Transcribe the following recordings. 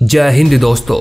जय हिंद दोस्तों।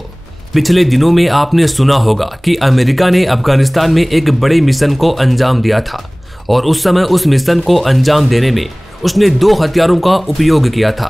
पिछले दिनों में आपने सुना होगा कि अमेरिका ने अफ़गानिस्तान में एक बड़े मिशन को अंजाम दिया था और उस समय उस मिशन को अंजाम देने में उसने दो हथियारों का उपयोग किया था।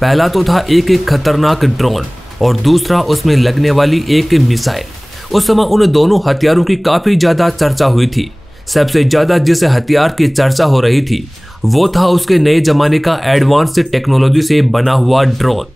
पहला तो था एक एक खतरनाक ड्रोन और दूसरा उसमें लगने वाली एक मिसाइल। उस समय उन दोनों हथियारों की काफ़ी ज़्यादा चर्चा हुई थी। सबसे ज़्यादा जिस हथियार की चर्चा हो रही थी, वो था उसके नए जमाने का एडवांस टेक्नोलॉजी से बना हुआ ड्रोन।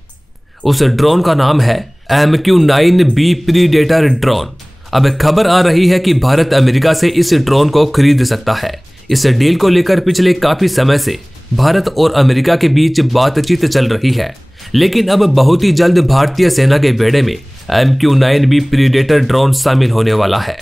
उस ड्रोन का नाम है M Q nine B Predator drone अब खबर आ रही है कि भारत अमेरिका से इस ड्रोन को खरीद सकता है। इस डील को लेकर पिछले काफ़ी समय से भारत और अमेरिका के बीच बातचीत चल रही है। लेकिन अब बहुत ही जल्द भारतीय सेना के बेड़े में M Q nine B Predator drone शामिल होने वाला है।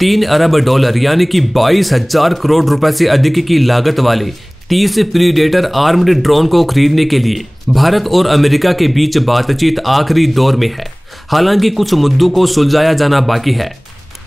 तीन अरब डॉलर, यानी कि बाईस हज़ार करोड़ रुपए से अधिक की लागत वाले तीस प्रीडेटर आर्म्ड ड्रोन को खरीदने के लिए भारत और अमेरिका के बीच बातचीत आखिरी दौर में है। हालाँकि कुछ मुद्दों को सुलझाया जाना बाकी है।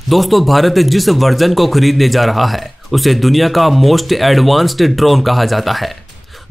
दोस्तों, भारत जिस वर्जन को खरीदने जा रहा है, उसे दुनिया का मोस्ट एडवांस्ड ड्रोन कहा जाता है।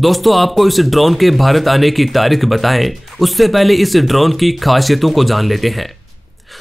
दोस्तों, आपको इस ड्रोन के भारत आने की तारीख बताएँ। उससे पहले इस ड्रोन की खासियतों को जान लेते हैं।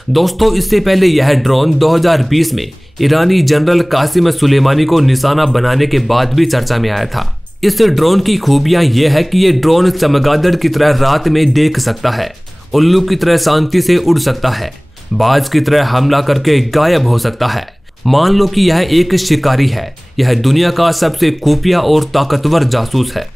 दोस्तों, इससे पहले यह ड्रोन 2020 में ईरानी जनरल कासिम सुलेमानी को निशाना बनाने के बाद भी चर्चा में आया था। इस ड्रोन की खूबियाँ यह है कि यह ड्रोन चमगादड़ की तरह रात में देख सकता है, उल्लू की तरह शांति से उड़ सकता है, बाज की तरह हमला करके गायब हो सकता है। मान लो कि यह एक शिकारी है, यह दुनिया का सबसे खुफिया और ताकतवर जासूस है।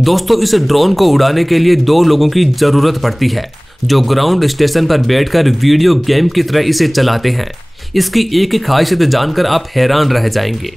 दोस्तों, इस ड्रोन को उड़ाने के लिए दो लोगों की ज़रूरत पड़ती है, जो ग्राउंड स्टेशन पर बैठकर वीडियो गेम की तरह इसे चलाते हैं। इसकी एक ही खासियत जानकर आप हैरान रह जाएँगे।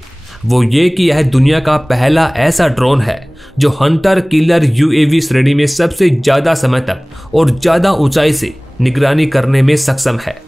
वो ये कि यह दुनिया का पहला ऐसा ड्रोन है, जो हंटर किलर यूएवी श्रेणी में सबसे ज़्यादा समय तक और ज़्यादा ऊंचाई से निगरानी करने में सक्षम है।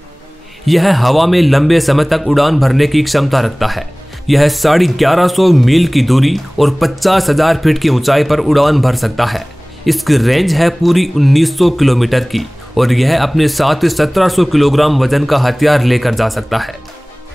यह हवा में लंबे समय तक उड़ान भरने की क्षमता रखता है। यह साढ़े ग्यारह सौ मील की दूरी और पचास हज़ार फीट की ऊंचाई पर उड़ान भर सकता है। इसकी रेंज है पूरी 1900 किलोमीटर की। और यह अपने साथ 1700 किलोग्राम वज़न का हथियार लेकर जा सकता है।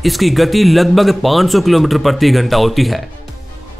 इसकी गति लगभग 500 किलोमीटर प्रति घंटा होती है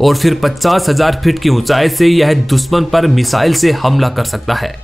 और फिर पचास हज़ार फीट की ऊंचाई से यह दुश्मन पर मिसाइल से हमला कर सकता है।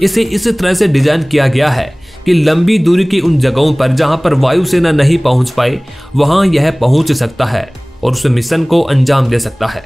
इसे इस तरह से डिज़ाइन किया गया है कि लंबी दूरी की उन जगहों पर जहाँ पर वायुसेना नहीं पहुँच पाए, वहाँ यह पहुँच सकता है और उस मिशन को अंजाम दे सकता है।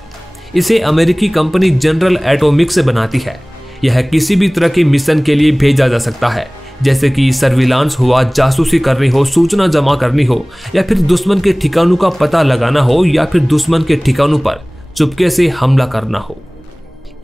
इसे अमेरिकी कंपनी जनरल एटोमिक से बनाती है। यह किसी भी तरह के मिशन के लिए भेजा जा सकता है। जैसे कि सर्विलांस हुआ, जासूसी करनी हो, सूचना जमा करनी हो, या फिर दुश्मन के ठिकानों का पता लगाना हो, या फिर दुश्मन के ठिकानों पर चुपके से हमला करना हो।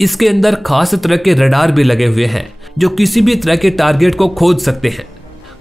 इसके अंदर खास तरह के रडार भी लगे हुए हैं, जो किसी भी तरह के टारगेट को खोज सकते हैं।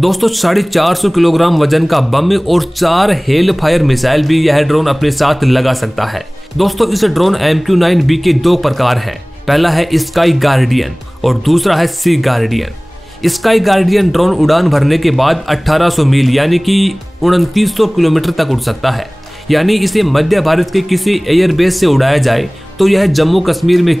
दोस्तों, साढ़े चार सौ किलोग्राम वज़न का बम और चार हेल फायर मिसाइल भी यह ड्रोन अपने साथ लगा सकता है। दोस्तों, इस drone M Q nine B के दो प्रकार हैं। पहला है स्काई गार्डियन और दूसरा है Sea Guardian. Sky Guardian drone उड़ान भरने के बाद 1800 मील, यानी कि उनतीस किलोमीटर तक उड़ सकता है। यानी इसे मध्य भारत के किसी एयरबेस से उड़ाया जाए तो यह जम्मू कश्मीर में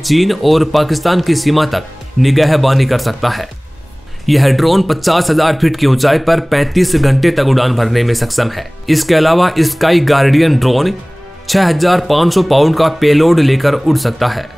चीन और पाकिस्तान की सीमा तक निगाहबानी कर सकता है। यह ड्रोन पचास हज़ार फीट की ऊंचाई पर 35 घंटे तक उड़ान भरने में सक्षम है। इसके अलावा स्काई गार्डियन ड्रोन 6500 पाउंड का पेलोड लेकर उड़ सकता है।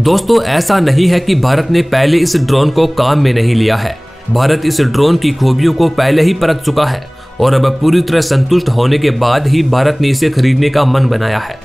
दोस्तों, ऐसा नहीं है कि भारत ने पहले इस ड्रोन को काम में नहीं लिया है। भारत इस ड्रोन की खूबियों को पहले ही परख चुका है और अब पूरी तरह संतुष्ट होने के बाद ही भारत ने इसे खरीदने का मन बनाया है।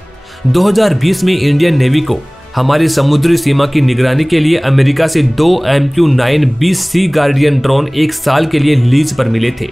2020 में इंडियन नेवी को हमारी समुद्री सीमा की निगरानी के लिए अमेरिका से दो M Q nine Sea Guardian drone एक साल के लिए लीज पर मिले थे।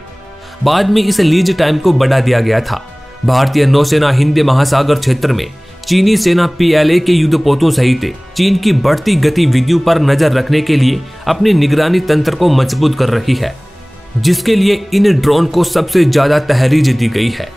बाद में इस लीज टाइम को बढ़ा दिया गया था। भारतीय नौसेना हिंद महासागर क्षेत्र में चीनी सेना पीएलए के युद्धपोतों सहित चीन की बढ़ती गतिविधियों पर नज़र रखने के लिए अपने निगरानी तंत्र को मज़बूत कर रही है, जिसके लिए इन ड्रोन को सबसे ज़्यादा तहरीज दी गई है।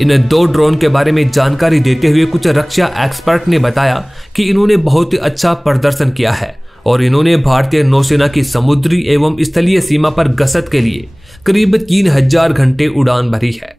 इन दो ड्रोन के बारे में जानकारी देते हुए कुछ रक्षा एक्सपर्ट ने बताया कि इन्होंने बहुत ही अच्छा प्रदर्शन किया है और इन्होंने भारतीय नौसेना की समुद्री एवं स्थलीय सीमा पर गसत के लिए करीब तीन हज़ार घंटे उड़ान भरी है।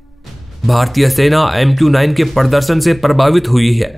भारतीय सेना एम के प्रदर्शन से प्रभावित हुई है।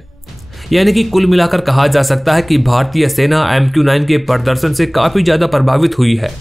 यानी कि कुल मिलाकर कहा जा सकता है कि भारतीय सेना एम के प्रदर्शन से काफ़ी ज़्यादा प्रभावित हुई है।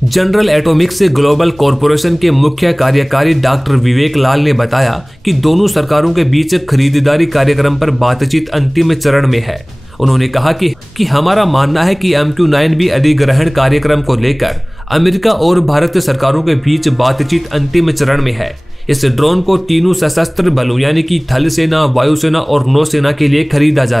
जनरल एटॉमिक्स ग्लोबल कॉरपोरेशन के मुख्य कार्यकारी डॉक्टर विवेक लाल ने बताया कि दोनों सरकारों के बीच खरीदारी कार्यक्रम पर बातचीत अंतिम चरण में है। उन्होंने कहा कि कि हमारा मानना है कि एम क्यू नाइन भी अधिग्रहण कार्यक्रम को लेकर अमेरिका और भारत सरकारों के बीच बातचीत अंतिम चरण में है। इस ड्रोन को तीनों सशस्त्र बलों, यानी कि थल सेना, वायुसेना और नौसेना के लिए खरीदा जा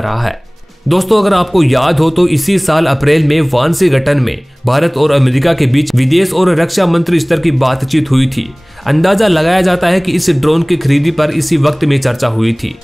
रहा है। दोस्तों, अगर आपको याद हो तो इसी साल अप्रैल में वानसी गठन में भारत और अमेरिका के बीच विदेश और रक्षा मंत्री स्तर की बातचीत हुई थी। अंदाज़ा लगाया जाता है कि इस ड्रोन की खरीदी पर इसी वक्त में चर्चा हुई थी।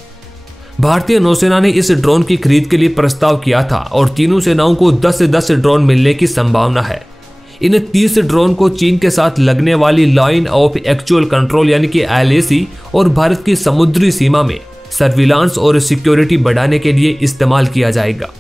भारतीय नौसेना ने इस ड्रोन की खरीद के लिए प्रस्ताव किया था और तीनों सेनाओं को 10 से 10 ड्रोन मिलने की संभावना है। इन 30 ड्रोन को चीन के साथ लगने वाली लाइन ऑफ़ एक्चुअल कंट्रोल, यानी कि एलएसी, और भारत की समुद्री सीमा में सर्विलांस और सिक्योरिटी बढ़ाने के लिए इस्तेमाल किया जाएगा।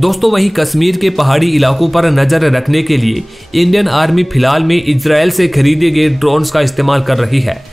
दोस्तों, वहीं कश्मीर के पहाड़ी इलाकों पर नज़र रखने के लिए इंडियन आर्मी फ़िलहाल में इसराइल से खरीदे गए ड्रोन्स का इस्तेमाल कर रही है।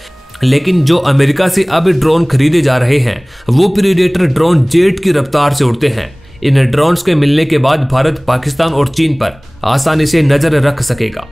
लेकिन जो अमेरिका से अब ड्रोन खरीदे जा रहे हैं, वो प्रीडेटर ड्रोन जेट की रफ्तार से उड़ते हैं। इन ड्रोन्स के मिलने के बाद भारत, पाकिस्तान और चीन पर आसानी से नज़र रख सकेगा।